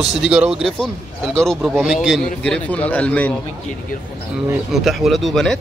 بص دي جراوي جريفون. الجرو ب 400 جنيه. جريفون ألماني. 400 جنيه جريفون م- متاح ولاد وبنات.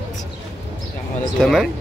تمام؟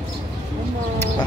آه،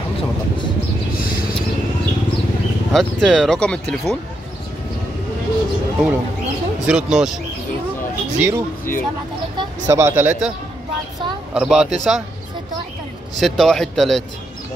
هات رقم التليفون. قول 012 0 زيرو 7 3 4 9 6 1 3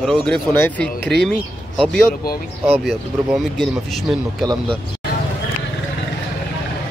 جرو griffon heavy creamy أبيض. 400 أبيض ب 400 جنيه مفيش منه الكلام ده.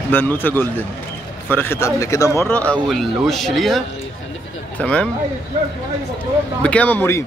بنوتة جولدن. فرخت قبل كده مرة أول وش ليها. تمام؟ بكام يا مريم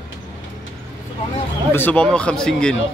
ب 750 جنيه.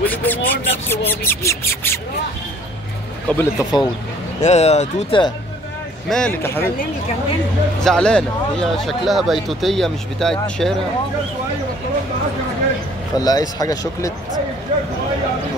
والجمهور نفسه 400 جنيه قابل للتفاوض. يا يا توتة. مالك يا كلمني زعلانة. هي شكلها بيتوتية مش بتاعه شارع فاللي عايز حاجة شوكليت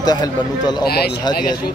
متاح البنوته القمر الهادية دي.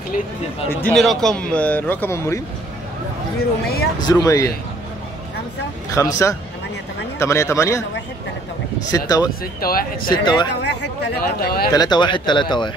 اديني رقم رقم أم مريم. 0100 0100 5 5 8 8 8 8 1 3 1 6 6 1 ستة واحد. 1 3 1 3 3 1 3 1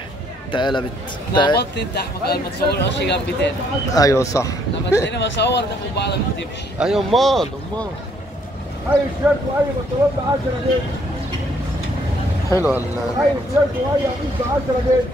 تعالى بت تعالى. لخبطت انت يا أحمد قال ما تصورش جنبي تاني. أيوه صح. لما تلاقيني بصور تاخد بعضك وتمشي. أيوه أمال أمال. أي تيشيرت واي بنطلون ب 10 جنيه حلوة ال- أي تيشيرت واي قميص ب 10 جنيه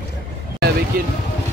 بكن.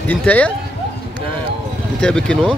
دي انتايه؟ انتايه بكينو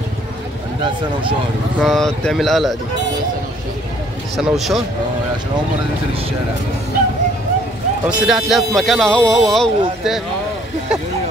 عندها سنة وشهر. ما تعمل قلق دي؟ سنة وشهر. آه عشان أول مرة ننزل الشارع. بس دي هتلاقيها في مكانها هو هو هو وبتاع.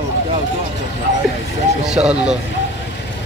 وبتاع وتحفه إن شاء الله.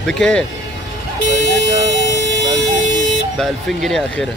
بكام؟ ب 2000 جنيه. آخرها.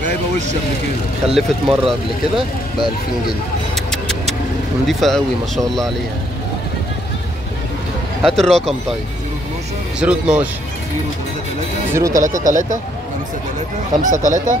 جايبه وش قبل كده. خلفت مرة قبل كده ب 2000 جنيه. نضيفة قوي ما شاء الله عليها. هات الرقم طيب. 012 012 033 033 5 3 53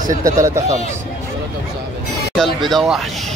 6 3 5 6 3 5 الكلب ده وحش.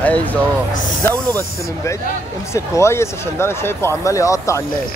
عايز آه زاوله بس من بعيد. امسك كويس عشان ده أنا شايفه عمال يقطع الناس.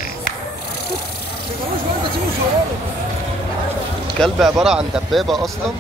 الكلب عبارة عن دبابة أصلا.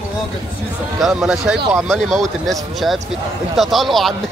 كلام أنا شايفه عمال يموت الناس مش عارف أنت طالقه على الناس.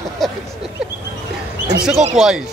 امسكه كويس.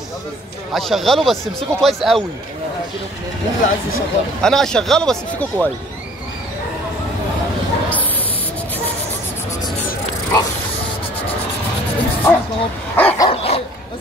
هشغله بس امسكه كويس قوي. أنا هشغله بس امسكه كويس.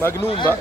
مجنون بقى.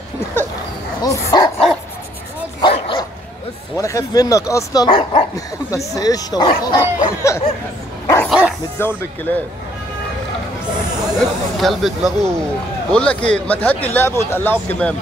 هو أنا خايف منك أصلا. بس قشطة. متزاول بالكلاب. كلب دماغه. بقول لك إيه ما تهدي اللعب وتقلعه بكمامة.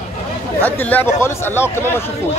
هدي اللعب خالص قلعه بكمامه اشوفوش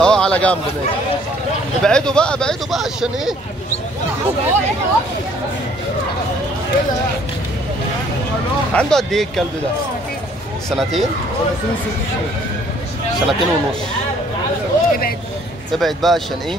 آه على جنب ماشي ابعدوا بقى ابعدوا بقى عشان إيه عنده قد إيه الكلب ده؟ سنتين؟ سنتين ونص ابعد ابعد بقى عشان إيه؟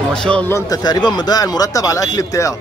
ما شاء الله انت تقريبا مضيع المرتب على الأكل بتاعه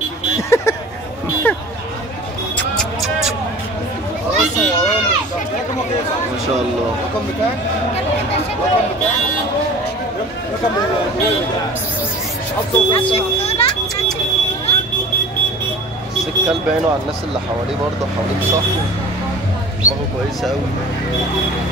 ما شاء الله. بس الكلب عينه على الناس اللي حواليه برضه حواليه صاحبه دماغه كويسة قوي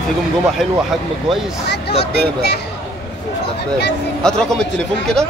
في جمجمه حلوة حجم كويس. دبابة. هات رقم التليفون كده.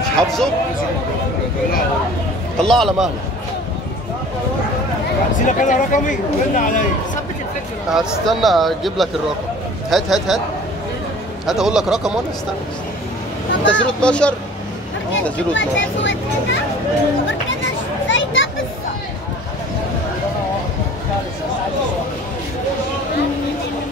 مش حافظه. طلعه على مهله. سيبك أنا رقمي رن عليا. هتستنى أجيب لك الرقم. هات هات هات. هات أقول لك رقم وأنا استنى انت 012 انت 012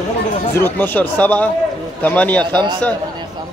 012 7 8 5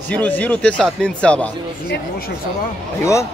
00 9 2 7 12 7 أيوه.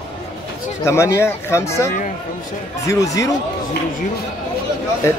8 5 00 00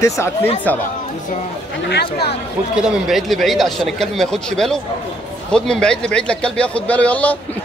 9 2 7 9 خد كده من بعيد لبعيد عشان الكلب ما ياخدش باله. خد من بعيد لبعيد لا الكلب ياخد باله. يلا.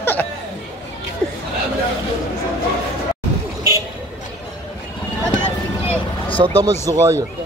صدام الصغير.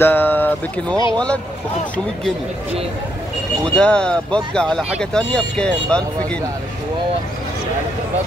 ده بكنوا ولد ب 500 جنيه. وده بج على حاجة تانية بكام؟ ب 1000 جنيه.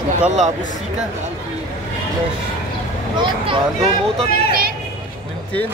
نطلع أبو السيكا ماشي. وعندهم قطط 200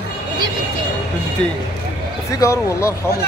ب 200 وفي جار والله يرحمه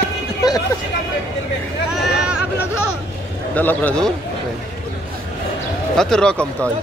ده لابرادور؟ ماشي. هات الرقم طيب.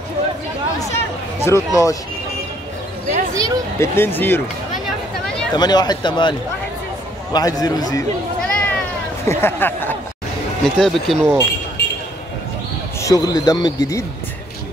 012 زيرو 2 0 ثمانية واحد 8 1 ثمانية. 8 1 0 0 سلام. نتابع كنوا شغل دم الجديد.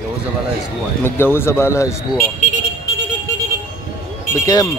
متجوزة بقى لها أسبوع. متجوزة بقى لها أسبوع. بكام؟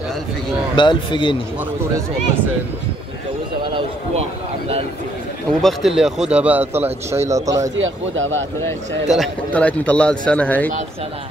1000 جنيه. ب 1000 جنيه. مخطور اسمه والله سهل. متجوزة بقى لها أسبوع عاملة 1000 جنيه. وبخت اللي ياخدها بقى طلعت شايلة طلعت ياخدها بقى طلعت شايلة. طلعت, مطلعة لسانها اهي مع السنة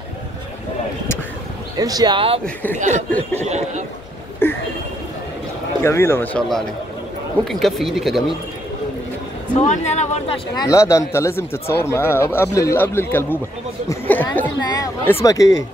امشي يا عم. يا عم امشي يا عم جميلة ما شاء الله عليها ممكن كف إيدك يا جميل؟ صورني أنا برضه عشان لا ده انت لازم تتصور معاها قبل قبل الكلبوبة. انزل معاه. برضه. اسمك إيه؟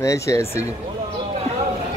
ماشي يا ياسين.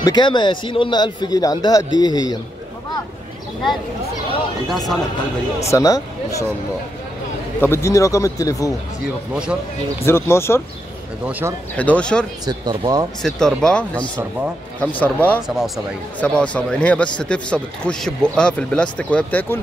بكام يا ياسين؟ قلنا 1000 جنيه. عندها قد إيه هي؟ بابا عندها عندها سنة الكلبة دي. سنة؟ ما شاء الله. طب اديني رقم التليفون. 012 012 11 11 64 64 54 54 77 77 هي بس تفصى بتخش ببقها في البلاستيك وهي بتاكل.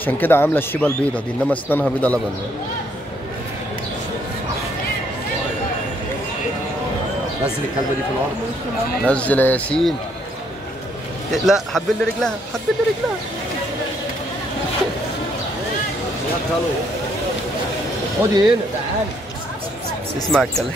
عشان كده عاملة الشيبة البيضة دي إنما أسنانها بيضة لبن. نزل الكلبة دي في الأرض. نزل يا ياسين. لا حبل لي رجلها. حبل لي رجلها خدي هنا. تعالي اسمع الكلام.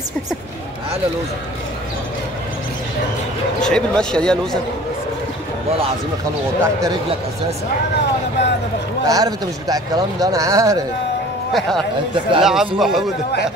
تعالى لوزة. مش عيب المشيه دي يا لوزة؟ والله العظيم يا خالو هو تحت رجلك أساسا. أنت عارف أنت مش بتاع الكلام ده أنا عارف. أنت بتاع لا عم. حوده.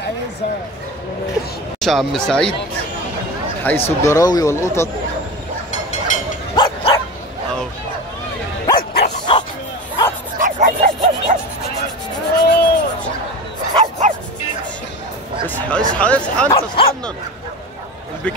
يا عم سعيد حيث الجراوي والقطط.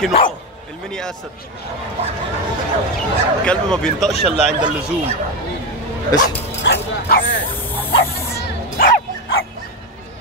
البيكنو الميني آسد. الكلب ما بينطقش إلا عند اللزوم. اصحى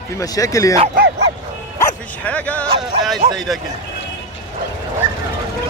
في مشاكل ينطق مفيش حاجة. قاعد زي ده كده.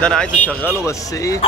ده أنا عايز أشغله بس إيه.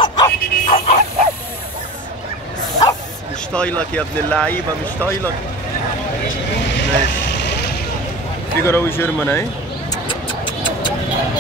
مش طايلك يا ابن اللعيبة مش طايلك. ماشي. في جراوي جيرمان أهي.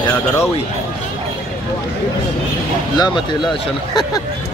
يا جراوي. لا ما تقلقش أنا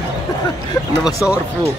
أنا بصور فوق.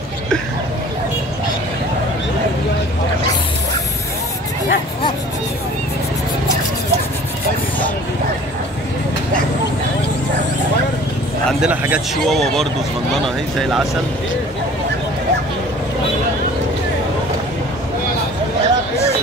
عندنا حاجات شواوا برضو صغننة أهي زي العسل.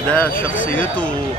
ده شخصيته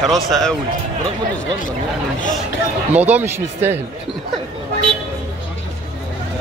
حراسة قوي. برغم إنه صغنن يعني. مش الموضوع مش مستاهل.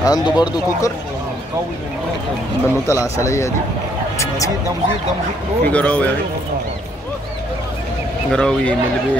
عنده برضو كوكر؟ البنوتة العسلية دي. في جراوي اهي جراوي من اللي, بي...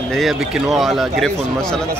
اللي هي بيكنوها على جريفون مثلا.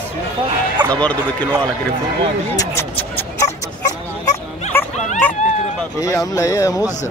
ده برضه بيكنوها على جريفون. إيه عاملة إيه يا موزة؟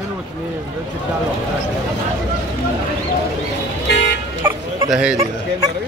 ده هادي ده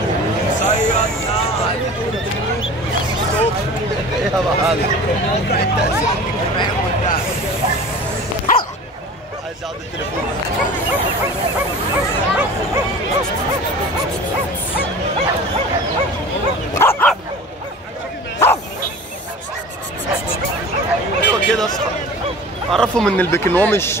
اعرفهم ان البيكنوا مش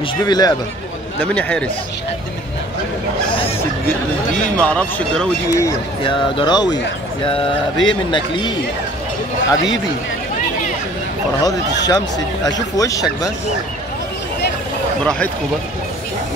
مش بيبي لعبة. ده ميني حارس. بس الج- دي معرفش الجراوي دي إيه. يا جراوي يا بيه منك ليه حبيبي. فرهاضة الشمس. أشوف وشك بس. براحتكم بقى.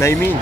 نايمين.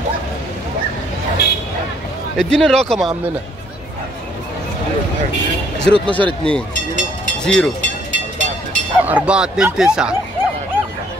اديني الرقم يا عمنا. 0 12 2 0 4 2 9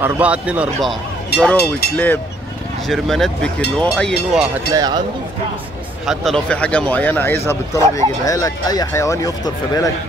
4 2 4 جراوي كلاب جرمانات بكنوع أي نوع هتلاقي عنده. حتى لو في حاجة معينة عايزها بالطلب يجيبها لك. أي حيوان يخطر في بالك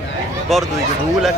برضه يجيبه لك.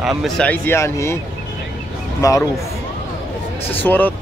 عم سعيد يعني إيه؟ معروف. إكسسوارات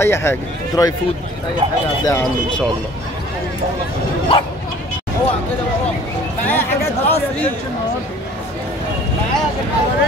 أي حاجة. dry food أي حاجة هتلاقيها عنده إن شاء الله. معايا حاجات أصلي.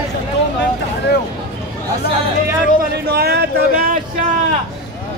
اجمل النهايات يا باشا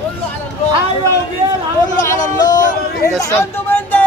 كله على الله أيوه وبيلعب كله على ده اللي عنده من ده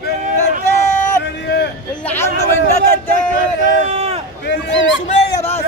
كذاب اللي عنده من ده كذاب 500 بس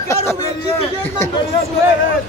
كانوا بيجيبوا جيرمان ب 500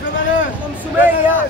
500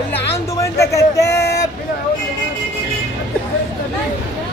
اللي عنده من ده كذاب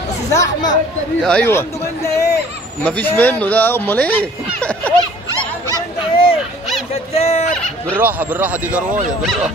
بس زحمه أيوه عنده من ده إيه مفيش منه ده أمال إيه؟ بالراحة بالراحة دي جروايه بالراحة.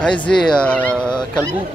عايز إيه يا كلبوب؟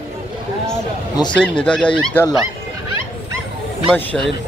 مسن ده جاي يتدلع. مشى هنا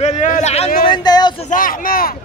اللي عنده من ده يا أستاذ أحمد.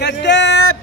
كذاب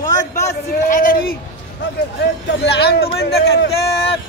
وهات بس الحاجة دي. اللي عنده من ده كذاب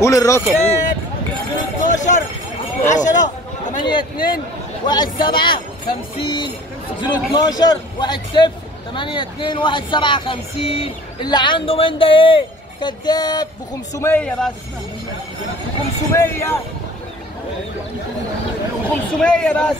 قول الرقم قول. 12 10 8 2 1 7 50 012 1 0 8 2 1 7 50 اللي عنده من ده إيه؟ كذاب ب 500 بس. ب 500 ب 500 بس.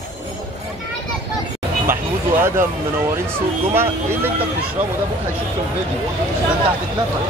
محمود وآدم منورين سوق الجمعه إيه اللي أنت بتشربه ده؟ بكرة هيشوف في الفيديو ده أنت هتتنفخ.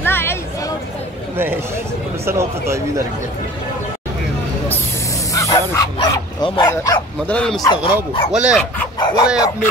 لا عايز ماشي. كل سنه وأنتم طيبين يا رجالة. آه ما ما ده اللي مستغربه. ولا ولا يا ابن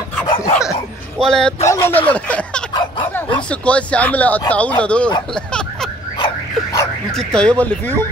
ولا يا ابن لا لا لا لا امسك كويس يا عم لا يقطعونا دول. انت الطيبة اللي فيهم؟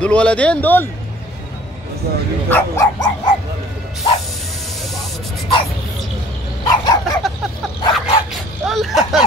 دول ولدين دول؟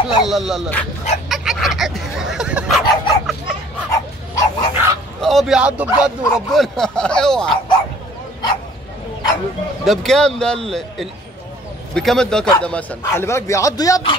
لا لا لا لا هو بيعضوا بجد وربنا. اوعى. ده بكام ده ال... ال... بكام الدكر ده مثلا؟ خلي بالك بيعضوا يا ابني.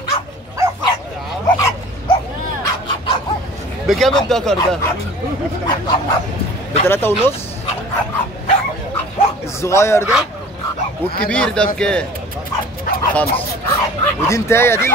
بكام الدكر ده؟ بتلاتة ونص؟ الصغير ده؟ والكبير ده بكام؟ خمسة ودي انتايه دي؟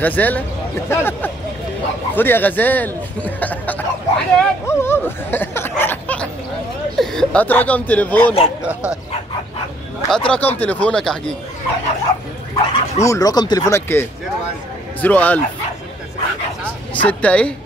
غزالة. خد يا غزال. هات رقم تليفونك. هات رقم تليفونك يا حجيج قول رقم تليفونك كام؟ zero ألف. ستة إيه؟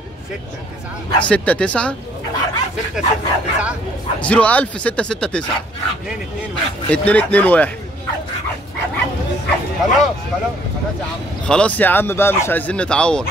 ستة تسعة. zero ألف ستة ستة تسعة. اتنين اتنين واحد. خلاص خلاص خلاص يا عم. خلاص يا عم بقى مش عايزين نتعور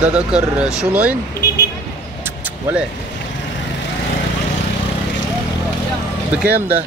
ده ذكر show line ولا إيه؟ بكام ده؟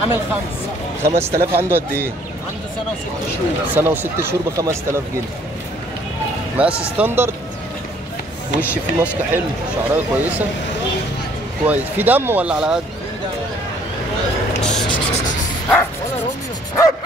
عامل خمس. 5000 عنده قد إيه؟ عنده سنة وست شهور. سنة وست شهور ب 5000 جنيه. مقاس standard. وش فيه ماسكة حلو. شعرها كويسة. كويس. في دم ولا على قد؟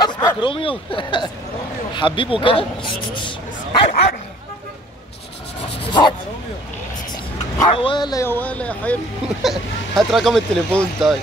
اسمك روميو؟ حبيبه كده يا ولا يا ولا يا حلو هات رقم التليفون. طيب.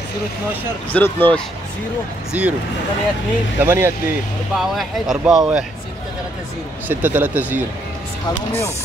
012 012 0 0 8 2 8 2 4 1 4 1 6 3 0 6 3 0 اصحى روميو.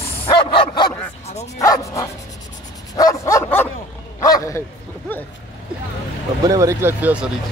ربنا يبارك لك فيها يا صديقي.